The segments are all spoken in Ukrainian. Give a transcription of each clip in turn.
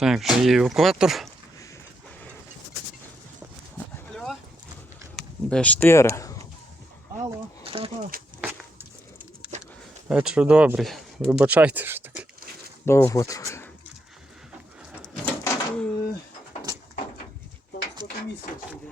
Так, вже є евакуатор. Алло? Б4. Алло, тата. Вечір добрий. Вибачайте, що так довго трохи. Е, Там скільки місяців сюди?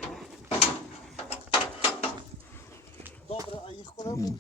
Добре, а їх коли вони...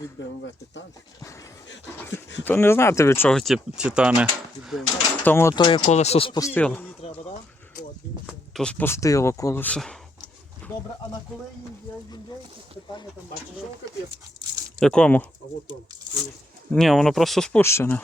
Від БМВ титан? То не знати від чого ті титани. Тому то є колесо спустило. То спустило колесо. Добре, а на коли є якісь питання там? Капець? Якому? Ні, воно просто спущене.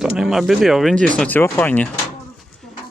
Та нема біди, а він дійсно ці файні.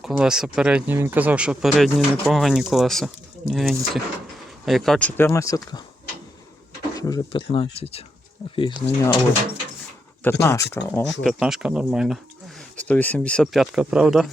Колеса передні. Він казав, що передні непогані колеса. Нігенькі. А яка 14-ка? Вже 15? Фіг знання. Ой. 15. О, 15 нормально. 185, правда?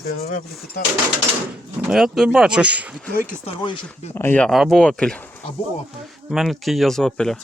Ну я тут бачу ж. Від старої ще тобі. А я, або опіль. Або опа. У мене такий є з опіля.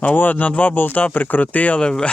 А от на два болта прикрутили.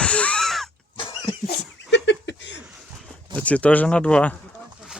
А Ці теж на два.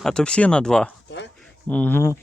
А то всі на два. Так? Угу.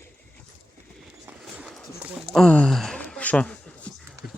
Ах,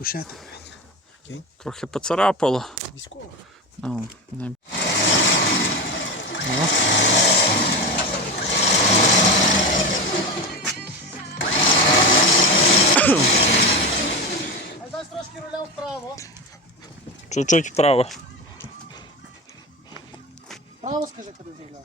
Що? Рикошети. Трохи поцарапало. Військово. Ну, не... Ну. А дай трошки руля вправо. Чуть-чуть вправо. Право скажи, коли заявляв.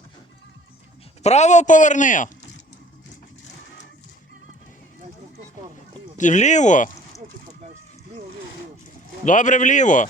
Вправо поверни! Вліво. Добре вліво.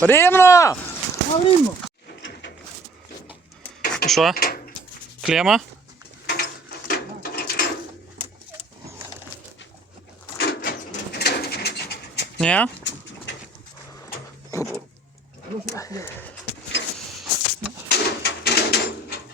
Рівно рівно. Що? Клема? Ні?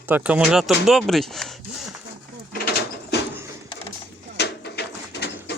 Так, акумулятор добрий.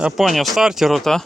Я поняв, стартеру, та?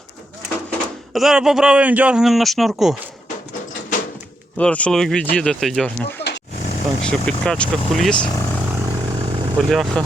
А зараз попробуємо дергнемо на шнурку. Зараз чоловік від'їде та й дергнемо. Так, все, підкачка куліс. Поляха.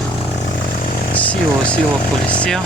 Сіло, сіло по лісі.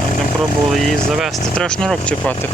Там будемо пробували її завести. Треба шнурок чіпати,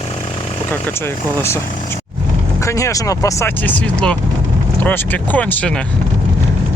поки качає колесо. Звісно, пасаті світло трошки кончене.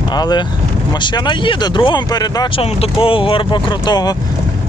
Але машина їде другим передачам такого горба крутого.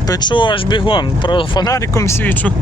Печу аж бігом. Про фонариком свічу.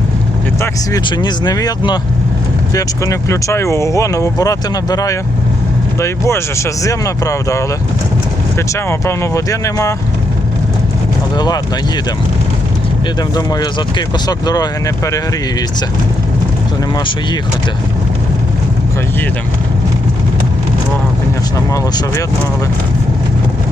І так свічу, ніс не видно. Печку не включаю, ого, обороти набираю. Дай Боже, ще зимна, правда, але печемо, певно, води нема. Але ладно, їдемо. Їдемо, думаю, за такий кусок дороги не перегріюється. То нема що їхати. Їдемо. Дорога, звісно, мало що видно, але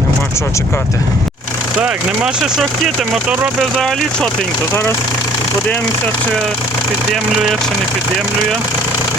нема чого чекати. Так, нема ще що хотіти, мотор робить взагалі чотенько. Зараз подивимося, чи під'ємлює, чи не під'ємлює.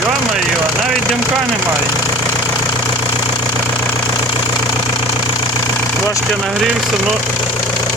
Йо-моє, навіть димка немає. Трошки нагрівся, ну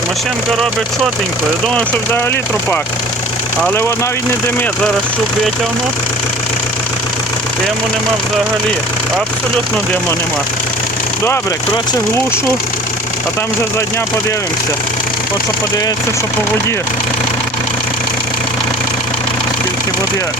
машинка робить чотенько. Я думаю, що взагалі трупак. Але от навіть не димить, зараз щуп витягну. Диму нема взагалі. Абсолютно диму нема. Добре, коротше глушу, а там вже за дня подивимося. Хочу подивитися, що по воді. Скільки води є.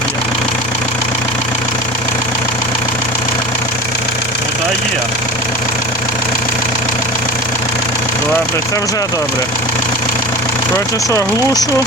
Вода є. Добре, це вже добре. Коротше що, глушу.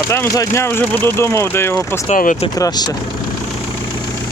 А там за дня вже буду думав, де його поставити краще.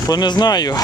Бо не знаю.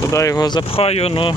Куди його запхаю, ну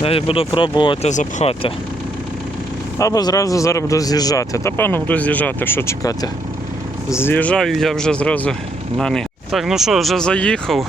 десь буду пробувати запхати. Або зразу зараз буду з'їжджати. Та певно буду з'їжджати, що чекати. З'їжджаю я вже зразу на них. Так, ну що, вже заїхав.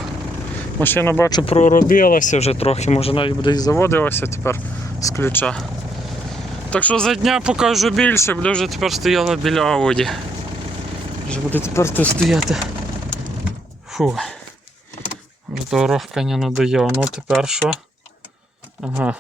Машина бачу проробилася вже трохи, може навіть буде і заводилася тепер з ключа. Так що за дня покажу більше, буде вже тепер стояла біля Ауді. Вже буде тепер тут стояти. Фу. Вже того рохкання надоїло. Ну тепер що? Ага.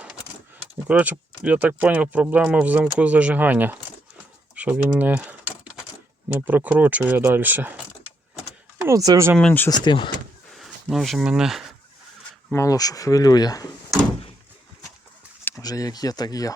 Ну, коротше, я так зрозумів, проблема в замку зажигання. Що він не, не прокручує далі. Ну це вже менше з тим. Воно вже мене мало що хвилює. Вже як є, так є.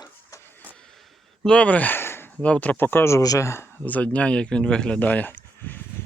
Добре, завтра покажу вже за дня, як він виглядає.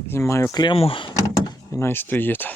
Знімаю клему і най стоїть.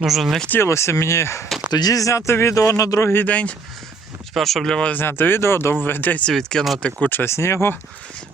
Ну що, не хотілося мені тоді зняти відео на другий день. Щоб для вас зняти відео, доведеться відкинути куча снігу.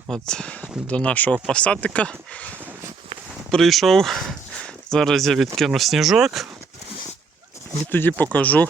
От до нашого пасатика прийшов. Зараз я відкину сніжок і тоді покажу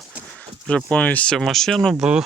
вже повністю машину, бо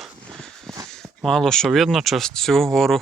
мало що видно через цю гору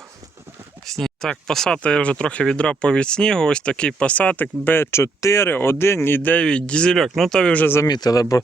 сніг. Так, пасата я вже трохи відрапав від снігу. Ось такий пасатик B4, 1,9 дізельок. Ну, то ви вже замітили, бо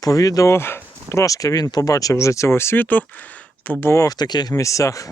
по відео трошки він побачив вже цього світу, побував в таких місцях,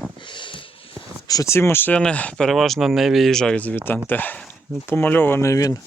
що ці машини переважно не виїжджають звідти. Помальований він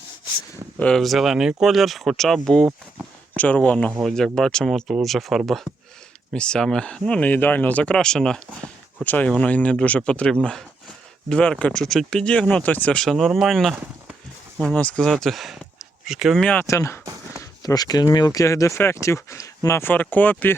е, в зелений колір, хоча був червоного. Як бачимо, тут вже фарба місцями ну, не ідеально закрашена, хоча і воно і не дуже потрібно. Дверка чуть-чуть підігнута, це ще нормально. Можна сказати, трошки вм'ятин, трошки мілких дефектів на фаркопі,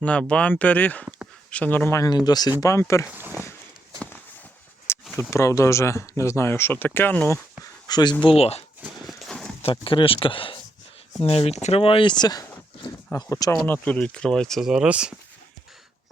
на бампері. Ще нормальний досить бампер. Тут, правда, вже не знаю, що таке, ну щось було. Так, кришка не відкривається. А хоча вона тут відкривається зараз.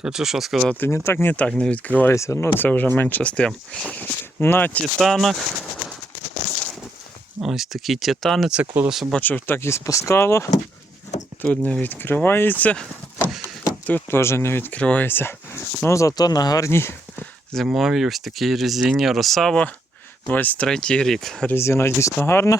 Хочу що сказати, ні так, ні так не відкривається, ну це вже менше з тим. На титанах. Ось такі титани, це колесо бачив так і спускало. Тут не відкривається, тут теж не відкривається. Ну зато на гарній зимовій ось такій резині Росава 23 рік. Резина дійсно гарна.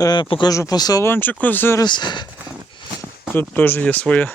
Е, покажу по салончику зараз. Тут теж є своя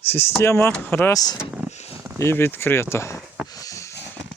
система. Раз. І відкрито.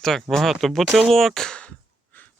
Так, багато бутилок,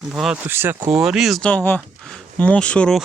багато всякого різного мусору,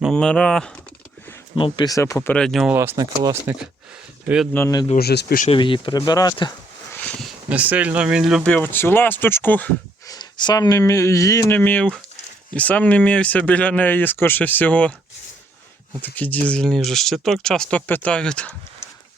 номера. Ну, після попереднього власника власник, видно, не дуже спішив її прибирати. Не сильно він любив цю ласточку, сам не мі- її не мів і сам не мівся біля неї, скорше всього. Такий дізельний вже щиток часто питають.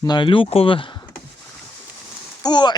На люкове. Ой!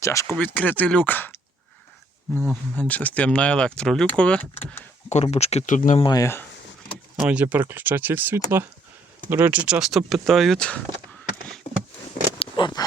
Тяжко відкрити люк. Ну, менше з тим на електролюкове. Корбочки тут немає. Ось є переключатель світла. До речі, часто питають. Оп.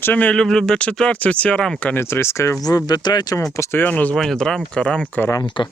Чим я люблю Б4, ця рамка не тріскає. В Б3 постійно дзвонять рамка, рамка, рамка.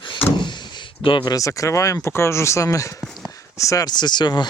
Добре, закриваємо, покажу саме серце цього,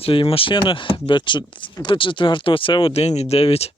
цієї машини. Б4 це 1,9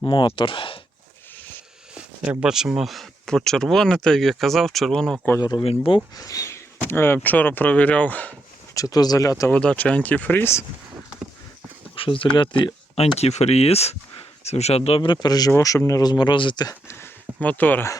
мотор. Як бачимо, почервоний, так як я казав, червоного кольору він був. Е, Вчора провіряв, чи то залята вода, чи антифріз. Якщо залятий антифріз, це вже добре, переживав, щоб не розморозити мотора.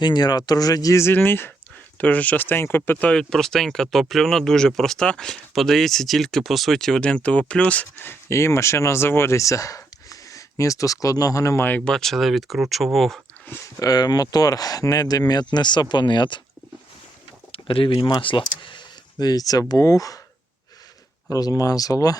Генератор вже дізельний. Дуже частенько питають, простенька топлівна, дуже проста. Подається тільки по суті 1 ТВ і машина заводиться. Тут складного немає. Як бачили, відкручував е, мотор не демет, не сапонет. Рівень масла, дивіться, був. Розмазало.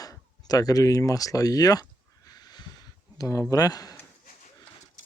Так, рівень масла є. Добре.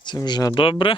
Це вже добре.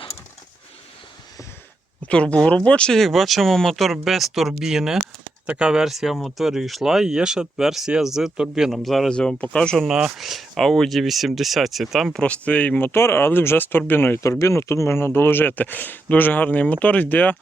Мотор був робочий, як бачимо, мотор без турбіни. Така версія мотору йшла, і є ще версія з турбіном. Зараз я вам покажу на Audi 80. Там простий мотор, але вже з турбіною. Турбіну тут можна доложити. Дуже гарний мотор йде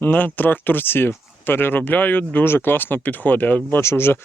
на тракторці. Переробляють, дуже класно підходить. Я бачу вже е,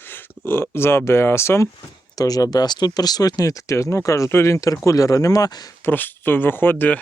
за ABS. Теж ABS тут присутній. Таке. Ну кажу, тут інтеркулера нема, просто виходить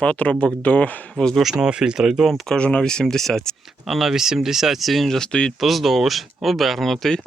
патрубок до воздушного фільтра. Йду вам покажу на 80. А на 80 він вже стоїть поздовж, обернутий.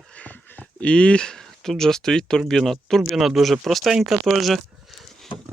І тут вже стоїть турбіна. Турбіна дуже простенька теж.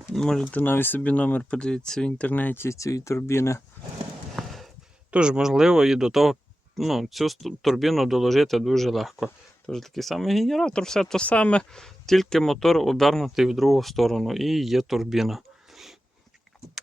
Можете навіть собі номер подивитися в інтернеті цієї турбіни. Тож можливо і до того ну, цю турбіну доложити дуже легко. Тож такий самий генератор, все те саме, тільки мотор обернутий в другу сторону і є турбіна.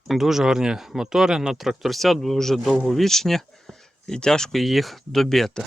Дуже гарні мотори на тракторця, дуже довговічні і тяжко їх добити.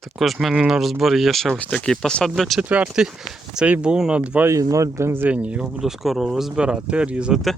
Також в мене на розборі є ще ось такий Passat B4. Цей був на 2,0 бензині. Його буду скоро розбирати, різати.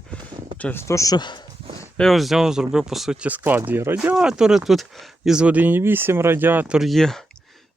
Через те, що я з нього зробив по суті склад. Є радіатори тут із 1,8 радіатор є,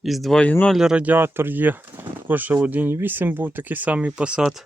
із 2,0 радіатор є. Також 1,8 був такий самий Passat.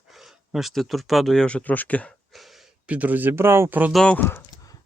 Бачите, торпеду я вже трошки підрозібрав, продав.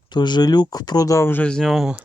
Той же люк продав вже з нього.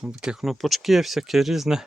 Там такі кнопочки, всяке різне.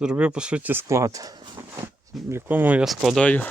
Зробив по суті склад, в якому я складаю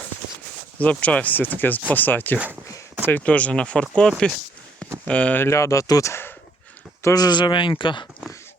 запчасті таке з пасатів. Цей теж на фаркопі. Е, ляда тут теж живенька.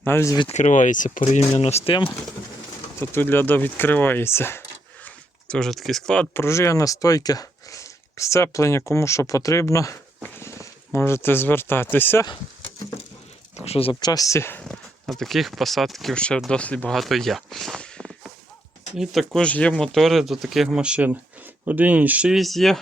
Навіть відкривається порівняно з тим, то тут ляда відкривається. Теж такий склад, пружина, стойки, сцеплення, кому що потрібно, можете звертатися. Так що запчасті на таких посадків ще досить багато є. І також є мотори до таких машин. 1,6 є,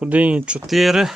1,4,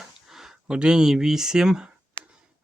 1,8.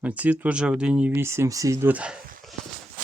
Оці теж 1,8 всі йдуть.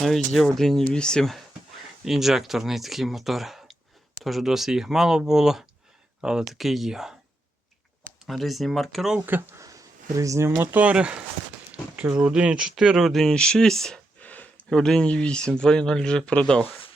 Навіть є 1,8 інжекторний такий мотор. Теж досить їх мало було, але такий є. Різні маркировки, різні мотори. Кажу 1,4, 1,6 і 1,8, 2,0 вже продав.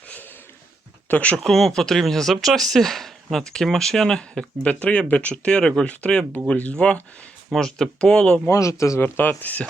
Так що кому потрібні запчасті на такі машини, як B3, B4, Golf 3, Golf 2, можете поло, можете звертатися.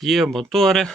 Є мотори,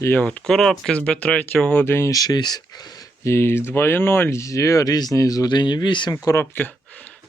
є от коробки з B3 1,6 і 2,0, є різні з 1,8 коробки.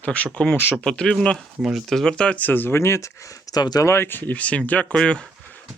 Так що кому що потрібно, можете звертатися, дзвоніть, ставте лайк і всім дякую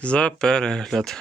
за перегляд.